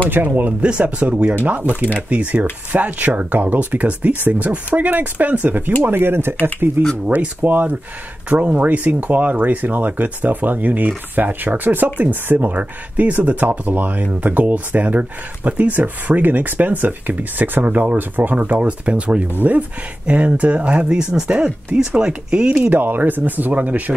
my channel. Well, in this episode, we are not looking at these here Fat Shark goggles because these things are friggin' expensive. If you want to get into FPV race quad, drone racing quad, racing, all that good stuff, well, you need Fat Sharks or something similar. These are the top of the line, the gold standard, but these are friggin' expensive. It could be $600 or $400, depends where you live. And uh, I have these instead. These are like $80, and this is what I'm going to show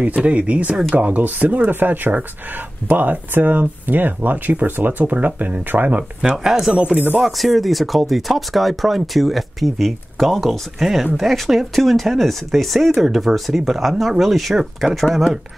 you today. These are goggles similar to Fat Sharks, but um, yeah, a lot cheaper. So let's open it up and try them out. Now, as I'm opening the box here, these are called the Topsky Prime 2 FPV goggles, and they actually have two antennas. They say they're diversity, but I'm not really sure. Got to try them out.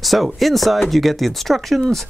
So inside, you get the instructions,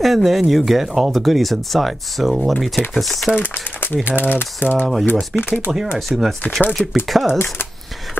and then you get all the goodies inside. So let me take this out. We have some a USB cable here. I assume that's to charge it because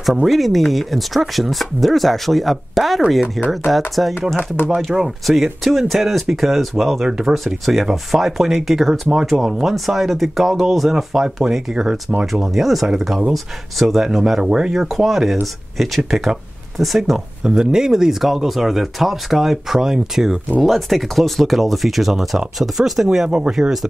from reading the instructions, there's actually a battery in here that uh, you don't have to provide your own. So you get two antennas because, well, they're diversity. So you have a 5.8 gigahertz module on one side of the goggles and a 5.8 gigahertz module on the other side of the goggles so that no matter where your quad is, it should pick up the signal. And the name of these goggles are the Topsky Prime 2. Let's take a close look at all the features on the top. So the first thing we have over here is the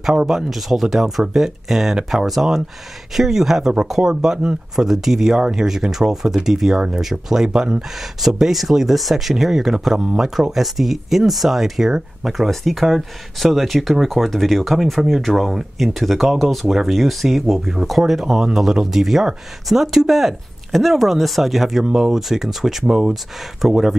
power button. Just hold it down for a bit and it powers on. Here you have a record button for the DVR and here's your control for the DVR and there's your play button. So basically this section here, you're going to put a micro SD inside here, micro SD card, so that you can record the video coming from your drone into the goggles. Whatever you see will be recorded on the little DVR. It's not too bad. And then over on this side, you have your modes, so you can switch modes for whatever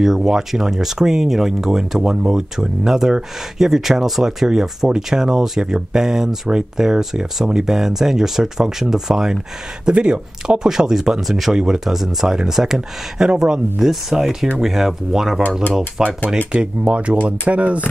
you're watching on your screen. You know, you can go into one mode to another. You have your channel select here. You have 40 channels. You have your bands right there. So you have so many bands and your search function to find the video. I'll push all these buttons and show you what it does inside in a second. And over on this side here, we have one of our little 5.8 gig module antennas.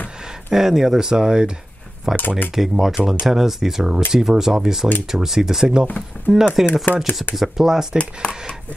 And the other side, 5.8 gig module antennas. These are receivers, obviously, to receive the signal. Nothing in the front, just a piece of plastic.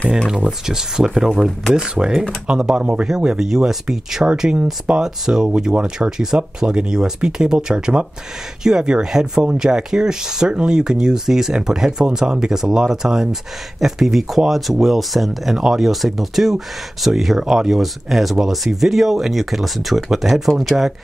And let's just flip it over this way. On the bottom over here, we have a USB charging spot. So when you want to charge these up, plug in a USB cable, charge them up. You have your headphone jack here. Certainly you can use these and put headphones on because a lot of times FPV quads will send an audio signal too. So you hear audio as, as well as see video and you can listen to it with the headphone jack.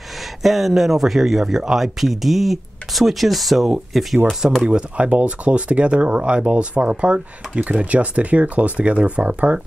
And then over here you have your IP LED switches. So if you are somebody with eyeballs close together or eyeballs far apart, you can adjust it here, close together, far apart.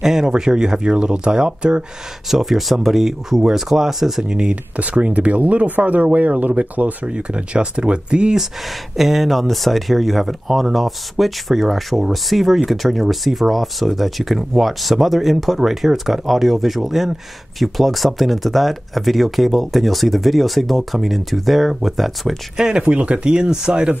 And over here you have your little diopter. So if you're somebody who wears glasses and you need the screen to be a little farther away or a little bit closer, you can adjust it with these. And on the side here you have an on and off switch for your actual receiver. You can turn your receiver off so that you can watch some other input. Right here it's got audio visual in. If you plug something into that, a video cable, then you'll see the video signal coming into there with that switch. And if we look at the inside of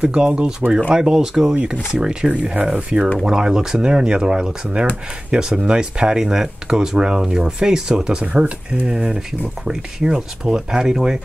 the goggles where your eyeballs go, you can see right here you have your one eye looks in there and the other eye looks in there. You have some nice padding that goes around your face so it doesn't hurt. And if you look right here, I'll just pull that padding away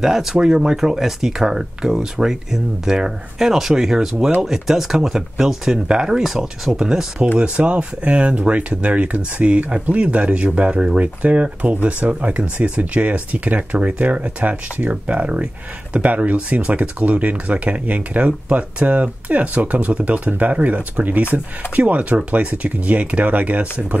that's where your micro SD card goes right in there. And I'll show you here as well. It does come with a built-in battery, so I'll just open this, pull this off, and right in there you can see, I believe that is your battery right there. Pull this out, I can see it's a JST connector right there attached to your battery. The battery seems like it's glued in because I can't yank it out, but uh, yeah, so it comes with a built-in battery. That's pretty decent. If you wanted to replace it, you can yank it out, I guess, and put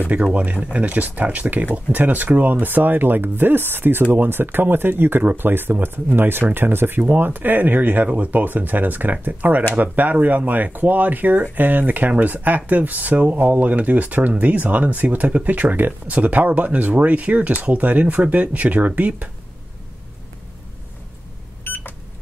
a bigger one in, and it just attach the cable. Antenna screw on the side like this. These are the ones that come with it. You could replace them with nicer antennas if you want. And here you have it with both antennas connected. All right, I have a battery on my quad here and the camera is active. So all I'm gonna do is turn these on and see what type of picture I get. So the power button is right here. Just hold that in for a bit. You should hear a beep.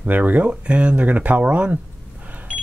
There we go. And they're gonna power on.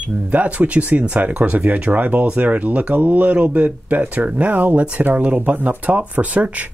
That's what you see inside. Of course, if you had your eyeballs there, it'd look a little bit better. Now let's hit our little button up top for search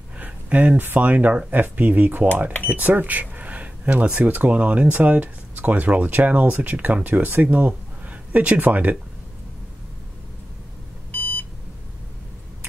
and find our FPV quad. Hit search and let's see what's going on inside. It's going through all the channels. It should come to a signal. It should find it.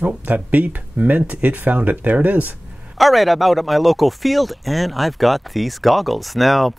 Oh, that beep meant it found it. There it is. All right, I'm out at my local field and I've got these goggles. Now,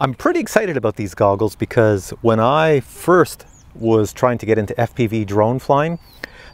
I'm pretty excited about these goggles because when I first was trying to get into FPV drone flying,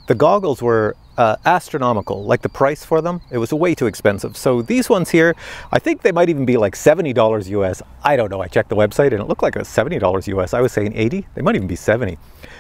the goggles were uh, astronomical, like the price for them. It was way too expensive. So these ones here, I think they might even be like $70 US. I don't know. I checked the website and it looked like a $70 US. I was saying 80. They might even be 70.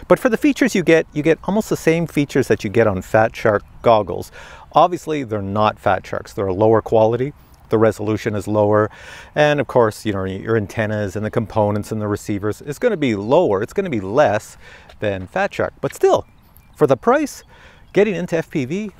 But for the features you get, you get almost the same features that you get on Fat Shark goggles. Obviously, they're not Fat Sharks. They're lower quality. the resolution is lower. And of course, you know, your antennas and the components and the receivers is going to be lower. It's going to be less than Fat Shark. But still, for the price, getting into FPV,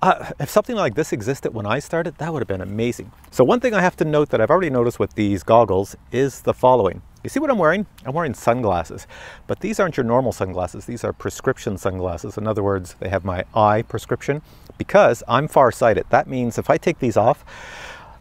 uh, if something like this existed when I started, that would have been amazing. So one thing I have to note that I've already noticed with these goggles is the following. You see what I'm wearing? I'm wearing sunglasses, but these aren't your normal sunglasses. These are prescription sunglasses. In other words, they have my eye prescription because I'm farsighted. That means if I take these off,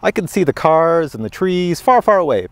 I can see the cars and the trees far, far away,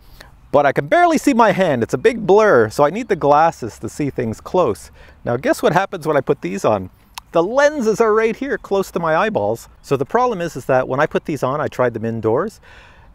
but I can barely see my hand. It's a big blur, so I need the glasses to see things close. Now guess what happens when I put these on? The lenses are right here close to my eyeballs. So the problem is, is that when I put these on, I tried them indoors,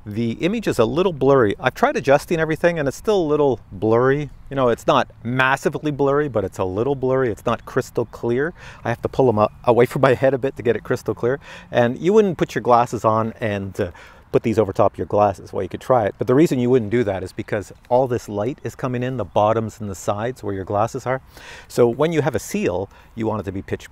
the image is a little blurry. I've tried adjusting everything and it's still a little blurry. You know, it's not massively blurry, but it's a little blurry. It's not crystal clear. I have to pull them away from my head a bit to get it crystal clear. And you wouldn't put your glasses on and uh, put these over top of your glasses. Well, you could try it. But the reason you wouldn't do that is because all this light is coming in the bottoms and the sides where your glasses are. So when you have a seal, you want it to be pitch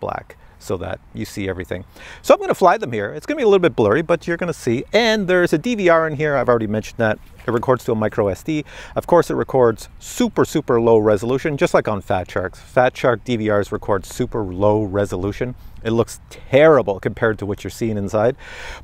black so that you see everything. So I'm going to fly them here. It's going to be a little bit blurry, but you're going to see. And there's a DVR in here. I've already mentioned that. It records to a micro SD. Of course, it records super, super low resolution, just like on Fat Sharks. Fat Shark DVRs record super low resolution. It looks terrible compared to what you're seeing inside,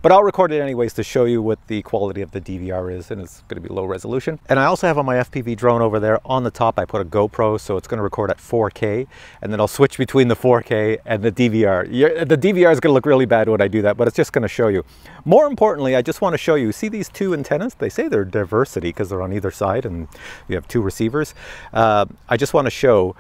but I'll record it anyways to show you what the quality of the DVR is, and it's going to be low resolution. And I also have on my FPV drone over there, on the top I put a GoPro, so it's going to record at 4K, and then I'll switch between the 4K and the DVR. The DVR is going to look really bad when I do that, but it's just going to show you. More importantly, I just want to show you, see these two antennas? They say they're diversity because they're on either side, and we have two receivers. Uh, I just want to show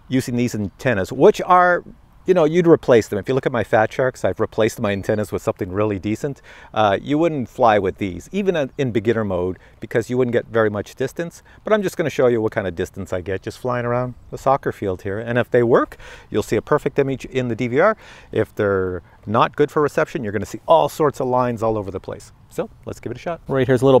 using these antennas, which are you know, you'd replace them. If you look at my Fat Sharks, I've replaced my antennas with something really decent. Uh, you wouldn't fly with these, even in beginner mode, because you wouldn't get very much distance. But I'm just going to show you what kind of distance I get just flying around the soccer field here. And if they work, you'll see a perfect image in the DVR. If they're not good for reception, you're going to see all sorts of lines all over the place. So let's give it a shot. Right here's a little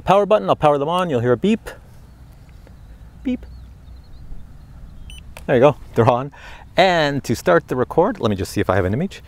power button. I'll power them on. You'll hear a beep. Beep. There you go, they're on. And to start the record, let me just see if I have an image.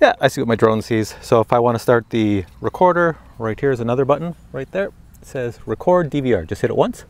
Yeah, I see what my drone sees. So if I want to start the recorder, right here is another button right there. It says record DVR. Just hit it once.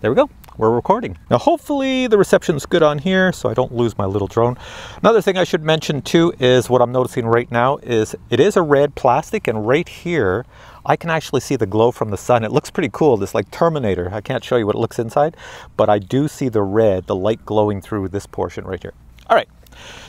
There we go. We're recording. Now hopefully the reception's good on here so I don't lose my little drone. Another thing I should mention too is what I'm noticing right now is it is a red plastic and right here I can actually see the glow from the sun. It looks pretty cool, this like Terminator. I can't show you what it looks inside, but I do see the red, the light glowing through this portion right here. All right,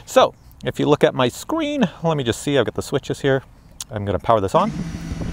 so if you look at my screen, let me just see, I've got the switches here. I'm gonna power this on.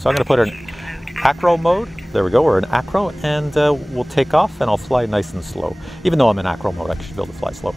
So I'm gonna put in acro mode. There we go, we're in acro, and uh, we'll take off and I'll fly nice and slow. Even though I'm in acro mode, I should be able to fly slow.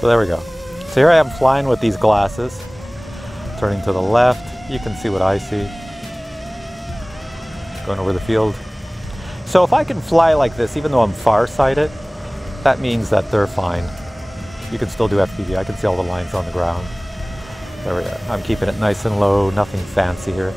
So there we go. So here I am flying with these glasses, turning to the left, you can see what I see. Going over the field. So if I can fly like this, even though I'm far-sighted, that means that they're fine. You can still do FPV. I can see all the lines on the ground. There we go. I'm keeping it nice and low, nothing fancy here.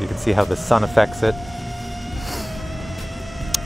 You can see how the sun affects it.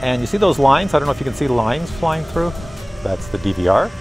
And you see those lines? I don't know if you can see lines flying through. That's the DVR.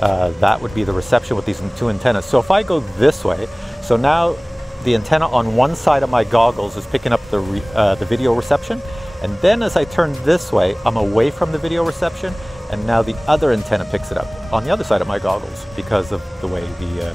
Uh, that would be the reception with these two antennas. So if I go this way, so now the antenna on one side of my goggles is picking up the, uh, the video reception. And then as I turn this way, I'm away from the video reception. And now the other antenna picks it up on the other side of my goggles because of the way the, uh,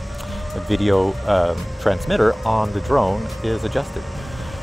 video um, transmitter on the drone is adjusted.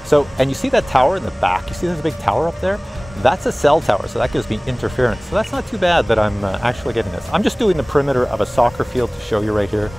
So, and you see that tower in the back? You see there's a big tower up there? That's a cell tower, so that gives me interference. So that's not too bad that I'm uh, actually getting this. I'm just doing the perimeter of a soccer field to show you right here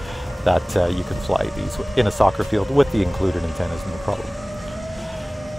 that uh, you can fly these in a soccer field with the included antennas, no problem.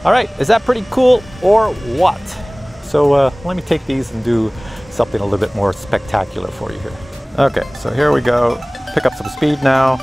All right, is that pretty cool or what? So uh, let me take these and do something a little bit more spectacular for you here. Okay, so here we go. Pick up some speed now.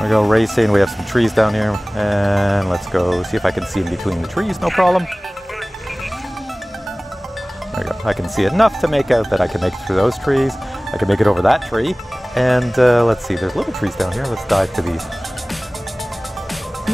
We go racing. We have some trees down here, and let's go see if I can see in between the trees. No problem. There we go. I can see enough to make out that I can make it through those trees. I can make it over that tree. And uh, let's see, there's little trees down here. Let's dive to these.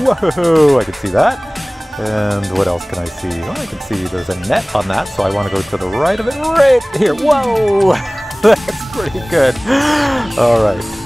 Whoa, I can see that. And what else can I see? I can see there's a net on that, so I want to go to the right of it right here. Whoa! That's pretty good. All right.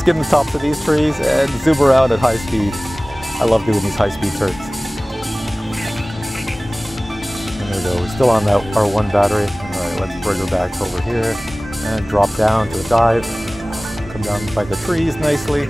Skim the tops of these trees and zoom around at high speed. I love doing these high speed turns. And there we go, we're still on that R1 battery. All right, let's bring her back over here and drop down to a dive. Come down by the trees nicely.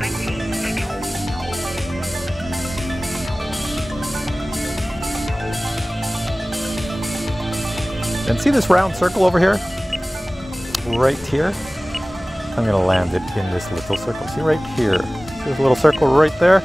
And see this round circle over here? Right here? I'm gonna land it in this little circle. See right here? there's a little circle right there?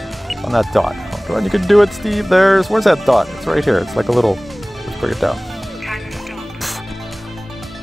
On that dot. Oh, come on, you can do it, Steve. There's, where's that dot? It's right here. It's like a little, let's it down.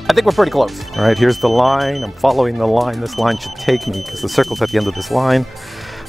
I think we're pretty close. All right, here's the line. I'm following the line. This line should take me because the circle's at the end of this line.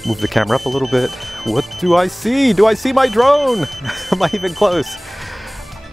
Move the camera up a little bit. What do I see? Do I see my drone? Am I even close?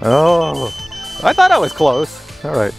Oh, I thought I was close. All right.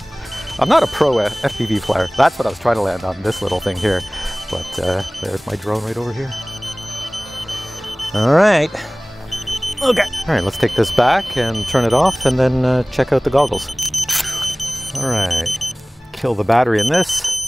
I'm not a pro FPV flyer. That's what I was trying to land on, this little thing here. But uh, there's my drone right over here. All right. Okay. All right, let's take this back and turn it off and then uh, check out the goggles. All right. Kill the battery in this.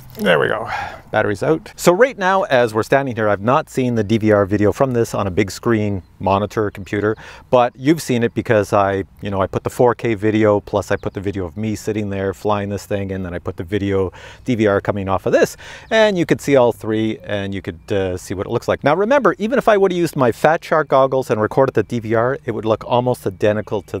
There we go. Battery's out. So right now, as we're standing here, I've not seen the DVR video from this on a big screen monitor computer, but you've seen it because I, you know, I put the 4K video, plus I put the video of me sitting there flying this thing, and then I put the video DVR coming off of this, and you could see all three, and you could uh, see what it looks like. Now remember, even if I would have used my Fat Shark goggles and recorded the DVR, it would look almost identical to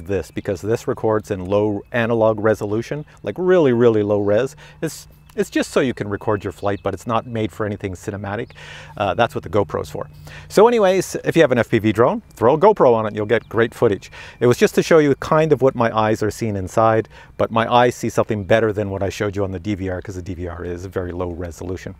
this, because this records in low analog resolution, like really, really low res. It's it's just so you can record your flight, but it's not made for anything cinematic. Uh, that's what the GoPro's for. So anyways, if you have an FPV drone, throw a GoPro on it, you'll get great footage. It was just to show you kind of what my eyes are seeing inside, but my eyes see something better than what I showed you on the DVR because the DVR is a very low resolution.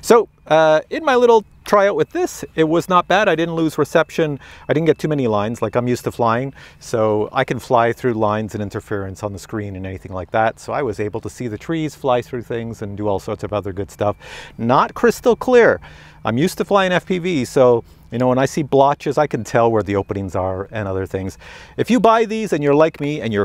So uh, in my little tryout with this, it was not bad. I didn't lose reception. I didn't get too many lines like I'm used to flying. So I can fly through lines and interference on the screen and anything like that. So I was able to see the trees, fly through things and do all sorts of other good stuff. Not crystal clear. I'm used to flying FPV, so you know, when I see blotches, I can tell where the openings are and other things. If you buy these and you're like me and you're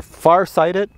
far-sighted,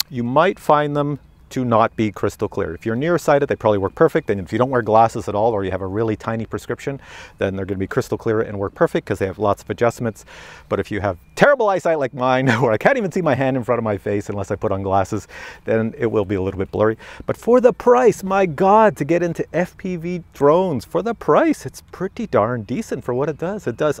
you might find them to not be crystal clear. If you're nearsighted, they probably work perfect. And if you don't wear glasses at all, or you have a really tiny prescription, then they're gonna be crystal clear and work perfect because they have lots of adjustments. But if you have terrible eyesight like mine, where I can't even see my hand in front of my face unless I put on glasses, then it will be a little bit blurry. But for the price, my God, to get into FPV drones, for the price, it's pretty darn decent for what it does. It does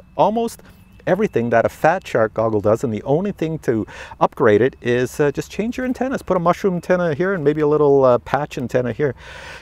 almost everything that a Fat Shark goggle does, and the only thing to upgrade it is uh, just change your antennas. Put a mushroom antenna here and maybe a little uh, patch antenna here.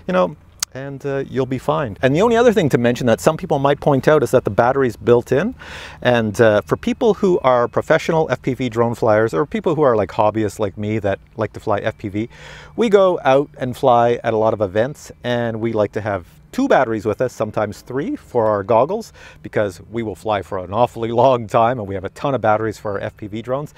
You know, and uh, you'll be fine. And the only other thing to mention that some people might point out is that the battery's built in. And uh, for people who are professional FPV drone flyers or people who are like hobbyists like me that like to fly FPV, we go out and fly at a lot of events and we like to have two batteries with us, sometimes three for our goggles because we will fly for an awfully long time and we have a ton of batteries for our FPV drones.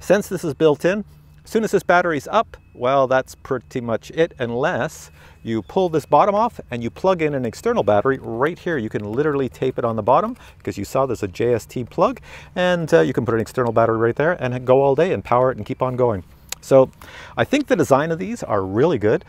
Since this is built in, as soon as this battery's up, well, that's pretty much it unless you pull this bottom off and you plug in an external battery right here. You can literally tape it on the bottom because you saw there's a JST plug and uh, you can put an external battery right there and go all day and power it and keep on going. So I think the design of these are really good.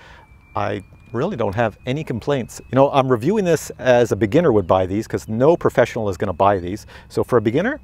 I really don't have any complaints. You know, I'm reviewing this as a beginner would buy these because no professional is going to buy these. So for a beginner,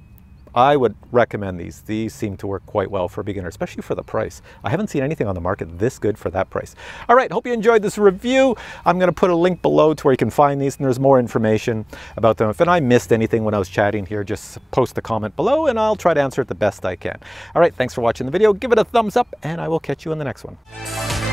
I would recommend these. These seem to work quite well for a beginner, especially for the price. I haven't seen anything on the market this good for that price. All right, hope you enjoyed this review. I'm going to put a link below to where you can find these and there's more information about them. If I missed anything when I was chatting here, just post a comment below and I'll try to answer it the best I can. All right, thanks for watching the video. Give it a thumbs up and I will catch you in the next one.